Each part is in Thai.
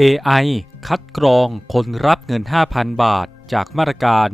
AI คัดกรองคนรับเงิน 5,000 บาท จากมาตรการ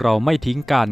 เราไม่ทิ้งกัน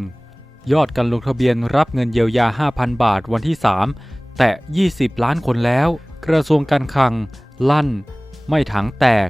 ยอดการลงทะเบียนรับเงินเยียวยา 5,000 บาทวันที่ 3 แตะ20 ล้านคนแล้ว กระทรวงการคลัง ลั่น ไม่ถังแตก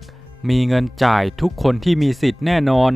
มีเงินจ่ายทุกคนที่มีสิทธิ์แน่นอน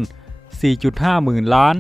4.5 หมื่นล้าน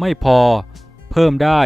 ไม่พอ เพิ่มได้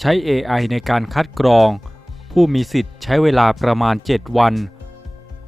ใช้ AI ในการคัดกรอง ผู้มีสิทธิ์ใช้เวลาประมาณ 7 วัน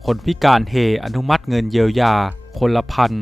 คนพิการเฮอนุมัติเงินเยียวยา คนละพัน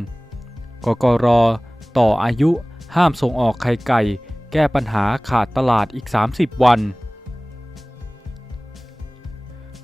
กกรต่ออายุห้ามส่งออกไข่ไก่ แก้ปัญหาขาดตลาดอีก 30 วัน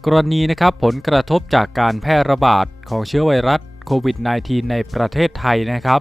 กรณีนะครับผลกระทบจากการแพร่ระบาดของเชื้อไวรัสโควิด -19 ในประเทศไทยนะครับ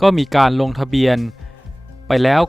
ก็มีการลงทะเบียนไปแล้ว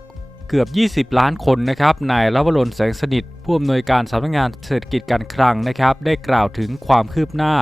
เกือบ 20 ล้านคนนะครับ นายลวรนแสงสนิท ผู้อำนวยการสำนักงานเศรษฐกิจการคลังนะครับ ได้กล่าวถึงความคืบหน้า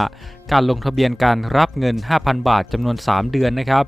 การลงทะเบียนการรับเงิน 5,000 บาทจำนวน 3 เดือนนะครับ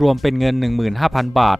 รวมเป็นเงิน 15,000 บาท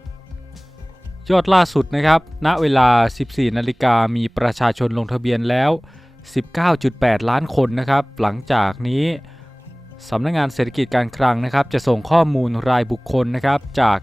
ยอดล่าสุดนะครับ ณ เวลา 14 นาฬิกามีประชาชนลงทะเบียนแล้ว 19.8 ล้านคนนะครับ หลังจากนี้สำนักงงานเศรษฐกิจการคลังนะครับ จะส่งข้อมูลรายบุคคลนะครับ จาก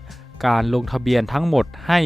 การลงทะเบียนทั้งหมดให้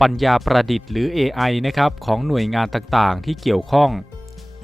ปัญญาประดิษฐ์หรือ AI นะครับของหน่วยงานต่างๆ ที่เกี่ยวข้อง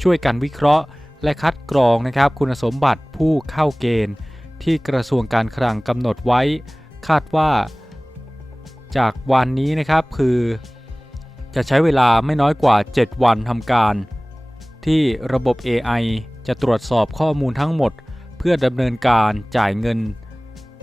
ช่วยกันวิเคราะห์ และคัดกรองนะครับคุณสมบัติผู้เข้าเกณฑ์ ที่กระทรวงการคลังกำหนดไว้ คาดว่า จากวันนี้นะครับคือ จะใช้เวลาไม่น้อยกว่า 7 วันทำการ ที่ระบบ AI จะตรวจสอบข้อมูลทั้งหมด เพื่อดำเนินการจ่ายเงิน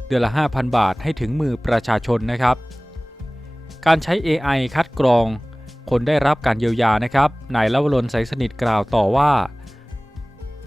เดือนละ 5,000 บาทให้ถึงมือประชาชนนะครับ การใช้ AI คัดกรอง คนได้รับการเยียวยานะครับ นายลวรนใสสนิทกล่าวต่อว่า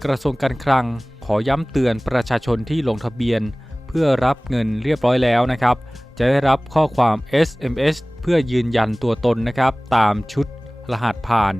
กระทรวงการคลังขอย้ำเตือนประชาชนที่ลงทะเบียน เพื่อรับเงินเรียบร้อยแล้วนะครับ จะได้รับข้อความ SMS เพื่อยืนยันตัวตนนะครับ ตามชุดรหัสผ่าน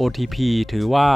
OTP ถือว่า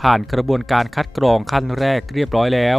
ผ่านกระบวนการคัดกรองขั้นแรกเรียบร้อยแล้ว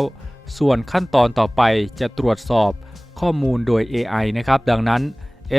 ส่วนขั้นตอนต่อไปจะตรวจสอบข้อมูลโดย AI นะครับ ดังนั้น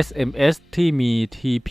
SMS ที่มี TP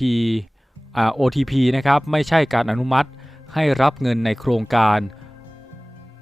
อ่า OTP นะครับไม่ใช่การอนุมัติให้รับเงินในโครงการ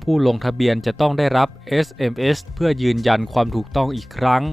ผู้ลงทะเบียนจะต้องได้รับ SMS เพื่อยืนยันความถูกต้องอีกครั้ง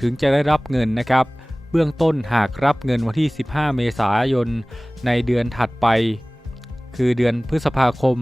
ถึงจะได้รับเงินนะครับ เบื้องต้นหากรับเงินวันที่ 15 เมษายน ในเดือนถัดไป คือเดือนพฤษภาคม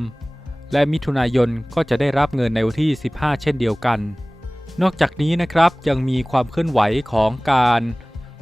และมิถุนายนก็จะได้รับเงินในวันที่ 15 เช่นเดียวกัน นอกจากนี้นะครับยังมีความเคลื่อนไหวของการ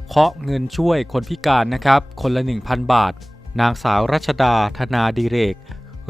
เคาะเงินช่วยคนพิการนะครับ คนละ 1,000 บาท นางสาวรัชดาธนาดีเรก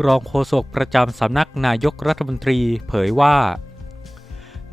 รองโฆษกประจำสำนักนายกรัฐมนตรีเผยว่า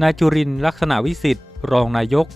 นายจุรินลักษณะวิสิทธิ์ รองนายก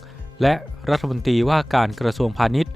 และรัฐมนตรีว่าการกระทรวงพาณิชย์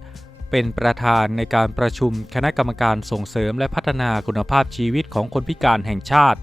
เป็นประธานในการประชุมคณะกรรมการส่งเสริมและพัฒนาคุณภาพชีวิตของคนพิการแห่งชาติ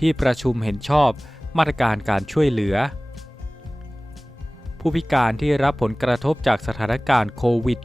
ที่ประชุมเห็นชอบมาตรการการช่วยเหลือ ผู้พิการที่รับผลกระทบจากสถานการณ์โควิด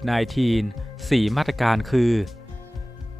-19 4 มาตรการคือ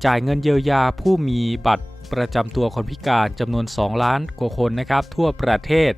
จ่ายเงินเยียวยาผู้มีบัตรประจำตัวคนพิการจำนวน 2 ล้านกว่าคนนะครับ ทั่วประเทศ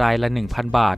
รายละ 1,000 บาท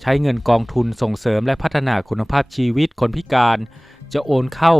ใช้เงินกองทุนส่งเสริมและพัฒนาคุณภาพชีวิตคนพิการ จะโอนเข้า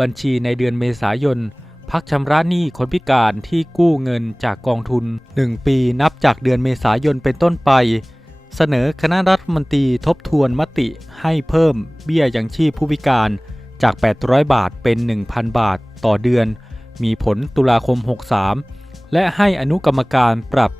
บัญชีในเดือนเมษายน พักชำระหนี้คนพิการที่กู้เงินจากกองทุน 1 ปีนับจากเดือนเมษายนเป็นต้นไป เสนอคณะรัฐมนตรีทบทวนมติให้เพิ่มเบี้ยยังชีพผู้พิการจาก 800 บาทเป็น 1,000 บาทต่อเดือน มีผลตุลาคม 63 และให้อนุกรรมการปรับ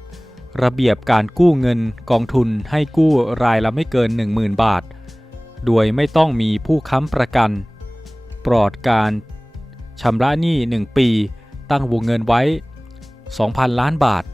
ระเบียบการกู้เงินกองทุนให้กู้รายละไม่เกิน 10,000 บาท โดยไม่ต้องมีผู้ค้ำประกัน ปลอดการชำระหนี้ 1 ปี ตั้งวงเงินไว้ 2,000 ล้านบาท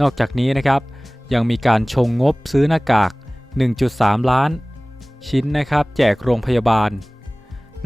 นอกจากนี้นะครับ ยังมีการชงงบซื้อหน้ากาก 1.3 ล้าน ชิ้นนะครับ แจกโรงพยาบาล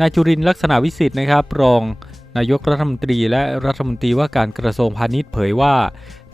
นายจุรินลักษณะวิสิทธิ์นะครับ รองนายกรัฐมนตรีและรัฐมนตรีว่าการกระทรวงพาณิชย์เผยว่า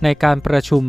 ในการประชุม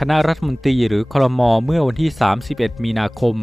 คณะรัฐมนตรีหรือครมเมื่อวันที่ 31 มีนาคม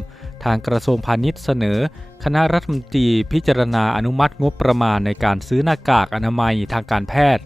ทางกระทรวงพาณิชย์เสนอ คณะรัฐมนตรีพิจารณาอนุมัติงบประมาณในการซื้อหน้ากากอนามัยทางการแพทย์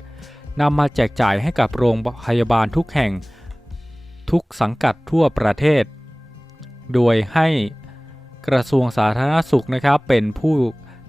นำมาแจกจ่ายให้กับโรงพยาบาลทุกแห่ง ทุกสังกัดทั่วประเทศ โดยให้กระทรวงสาธารณสุขนะครับ เป็นผู้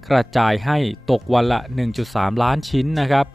กระจายให้ตกวันละ 1.3 ล้านชิ้นนะครับ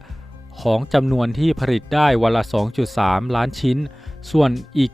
ของจำนวนที่ผลิตได้วันละ 2.3 ล้านชิ้น ส่วนอีก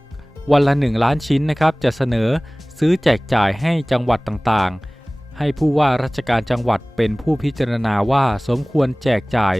วันละ 1 ล้านชิ้นนะครับ จะเสนอซื้อแจกจ่ายให้จังหวัดต่างๆ ให้ผู้ว่าราชการจังหวัดเป็นผู้พิจารณาว่าสมควรแจกจ่าย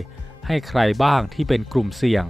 ให้ใครบ้างที่เป็นกลุ่มเสี่ยง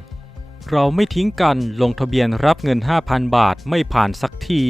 เราไม่ทิ้งกันลงทะเบียนรับเงิน 5,000 บาทไม่ผ่านสักที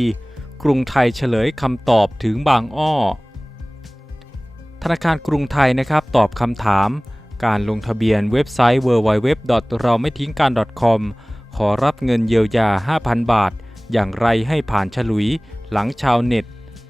กรุงไทยเฉลยคำตอบถึงบางอ้อ ธนาคารกรุงไทยนะครับตอบคำถาม การลงทะเบียนเว็บไซต์ www. เราไม่ทิ้งกัน .com ขอรับเงินเยียวยา 5,000 บาท อย่างไรให้ผ่านฉลุย หลังชาวเน็ต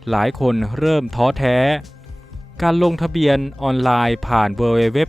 หลายคนเริ่มท้อแท้ การลงทะเบียนออนไลน์ผ่าน www.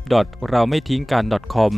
เราไม่ทิ้งกัน .com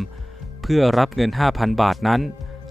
พื่อรับเงิน 5,000 บาทนั้น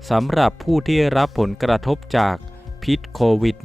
สำหรับผู้ที่รับผลกระทบจากพิษโควิด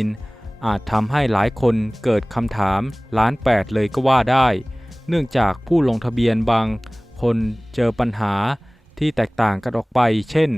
-19 อาจทำให้หลายคนเกิดคำถามล้านแปดเลยก็ว่าได้ เนื่องจากผู้ลงทะเบียนบางคนเจอปัญหาที่แตกต่างกันออกไป เช่น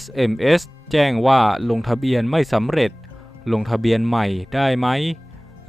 SMS แจ้งว่าลงทะเบียนไม่สำเร็จ ลงทะเบียนใหม่ได้ไหม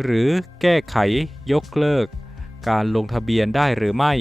หรือแก้ไขยกเลิก การลงทะเบียนได้หรือไม่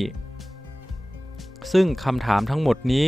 ซึ่งคำถามทั้งหมดนี้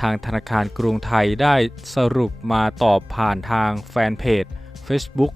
ทางธนาคารกรุงไทยได้สรุปมาตอบผ่านทางแฟนเพจ Facebook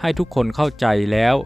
ให้ทุกคนเข้าใจแล้ว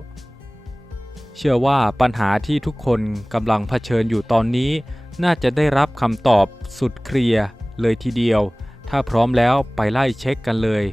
เชื่อว่าปัญหาที่ทุกคนกำลังเผชิญอยู่ตอนนี้ น่าจะได้รับคำตอบสุดเคลียร์เลยทีเดียว ถ้าพร้อมแล้วไปไล่เช็คกันเลย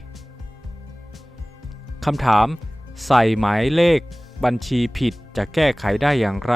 คำถาม ใส่หมายเลขบัญชีผิดจะแก้ไขได้อย่างไร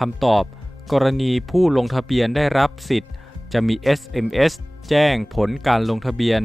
คำตอบ กรณีผู้ลงทะเบียนได้รับสิทธิ์ จะมี SMS แจ้งผลการลงทะเบียน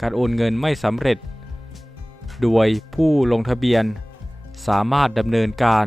การโอนเงินไม่สำเร็จ โดยผู้ลงทะเบียน สามารถดำเนินการ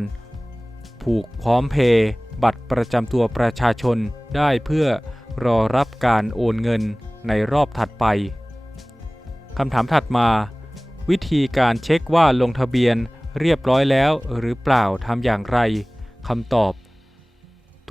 ผูกพร้อมเพย์บัตรประจำตัวประชาชนได้เพื่อรอรับการโอนเงินในรอบถัดไปคำถามถัดมา วิธีการเช็คว่าลงทะเบียนเรียบร้อยแล้วหรือเปล่าทำอย่างไรคำตอบ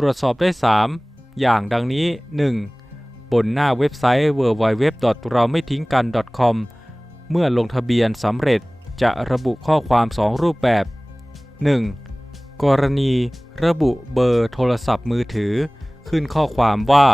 ตรวจสอบได้ 3 อย่างดังนี้ 1. บนหน้าเว็บไซต์ www. เราไม่ทิ้งกัน .com เมื่อลงทะเบียนสำเร็จจะระบุข้อความ 2 รูปแบบ 1. กรณีระบุเบอร์โทรศัพท์มือถือ ขึ้นข้อความว่า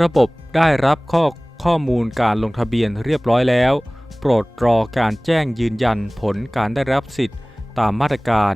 ระบบได้รับข้อข้อมูลการลงทะเบียนเรียบร้อยแล้ว โปรดรอการแจ้งยืนยันผลการได้รับสิทธิ์ตามมาตรการ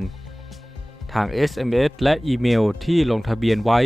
ทาง SMS และอีเมลที่ลงทะเบียนไว้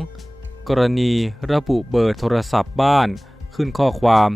2. กรณีระบุเบอร์โทรศัพท์บ้านขึ้นข้อความ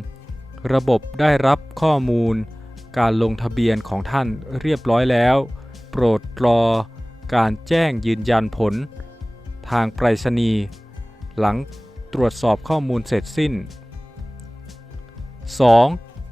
ระบบได้รับข้อมูล การลงทะเบียนของท่านเรียบร้อยแล้ว โปรดรอ การแจ้งยืนยันผล ทางไปรษณีย์หลังตรวจสอบข้อมูลเสร็จสิ้น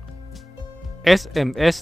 2. SMS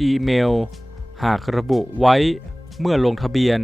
อีเมล หากระบุไว้เมื่อลงทะเบียน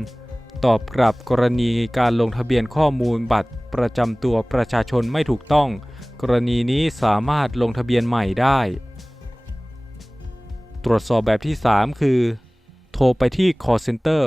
ตอบกลับกรณีการลงทะเบียนข้อมูลบัตรประจำตัวประชาชนไม่ถูกต้อง กรณีนี้สามารถลงทะเบียนใหม่ได้ ตรวจสอบแบบที่ 3 คือ โทรไปที่ call center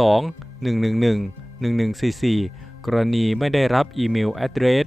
02 111 1144 กรณีไม่ได้รับอีเมล address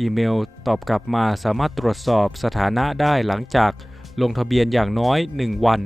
อีเมลตอบกลับมาสามารถตรวจสอบสถานะได้หลังจากลงทะเบียนอย่างน้อย 1 วัน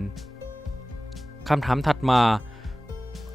คำถามถัดมา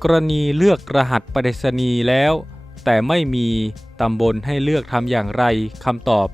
กรณีเลือกรหัสไปรษณีย์แล้ว แต่ไม่มีตำบลให้เลือกทำอย่างไรคำตอบ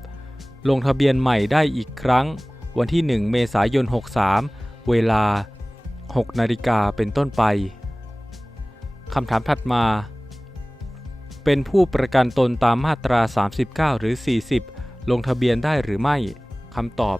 ลงทะเบียนใหม่ได้อีกครั้ง วันที่ 1 เมษายน 63 เวลา 6 นาฬิกาเป็นต้นไปคำถามถัดมา เป็นผู้ประกันตนตามมาตรา 39 หรือ 40 ลงทะเบียนได้หรือไม่คำตอบ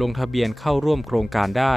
ลงทะเบียนเข้าร่วมโครงการได้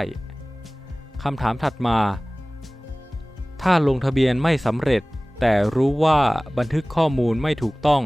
คำถามถัดมา ถ้าลงทะเบียนไม่สำเร็จ แต่รู้ว่าบันทึกข้อมูลไม่ถูกต้อง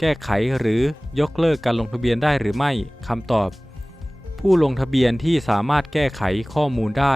แก้ไขหรือยกเลิกการลงทะเบียนได้หรือไม่คำตอบ ผู้ลงทะเบียนที่สามารถแก้ไขข้อมูลได้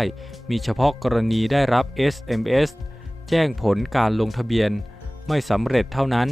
มีเฉพาะกรณีได้รับ SMS แจ้งผลการลงทะเบียนไม่สำเร็จเท่านั้น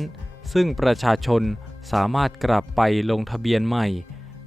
ซึ่งประชาชนสามารถกลับไปลงทะเบียนใหม่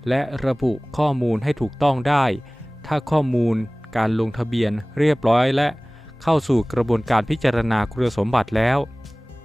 และระบุข้อมูลให้ถูกต้องได้ ถ้าข้อมูล การลงทะเบียนเรียบร้อยและเข้าสู่กระบวนการพิจารณาคุณสมบัติแล้ว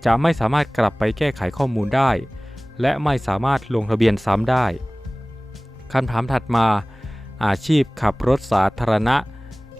จะไม่สามารถกลับไปแก้ไขข้อมูลได้ และไม่สามารถลงทะเบียนซ้ำได้คำถามถัดมา อาชีพขับรถสาธารณะ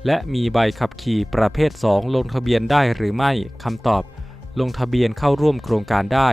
และมีใบขับขี่ประเภท 2 ลงทะเบียนได้หรือไม่คำตอบ ลงทะเบียนเข้าร่วมโครงการได้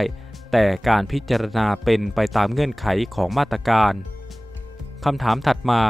แต่การพิจารณาเป็นไปตามเงื่อนไขของมาตรการคำถามถัดมา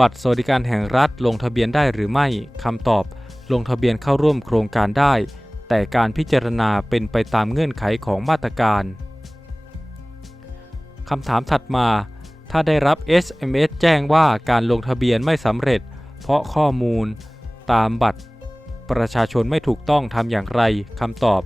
บัตรสวัสดิการแห่งรัฐลงทะเบียนได้หรือไม่คำตอบ ลงทะเบียนเข้าร่วมโครงการได้ แต่การพิจารณาเป็นไปตามเงื่อนไขของมาตรการคำถามถัดมา ถ้าได้รับ SMS แจ้งว่าการลงทะเบียนไม่สำเร็จ เพราะข้อมูลตามบัตร ประชาชนไม่ถูกต้องทำอย่างไรคำตอบ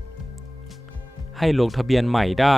ให้ลงทะเบียนใหม่ได้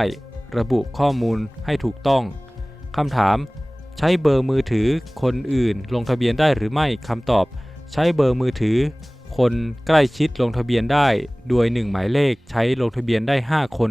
ระบุข้อมูลให้ถูกต้องคำถาม ใช้เบอร์มือถือคนอื่นลงทะเบียนได้หรือไม่คำตอบ ใช้เบอร์มือถือ คนใกล้ชิดลงทะเบียนได้ โดย 1 หมายเลขใช้ลงทะเบียนได้ 5 คน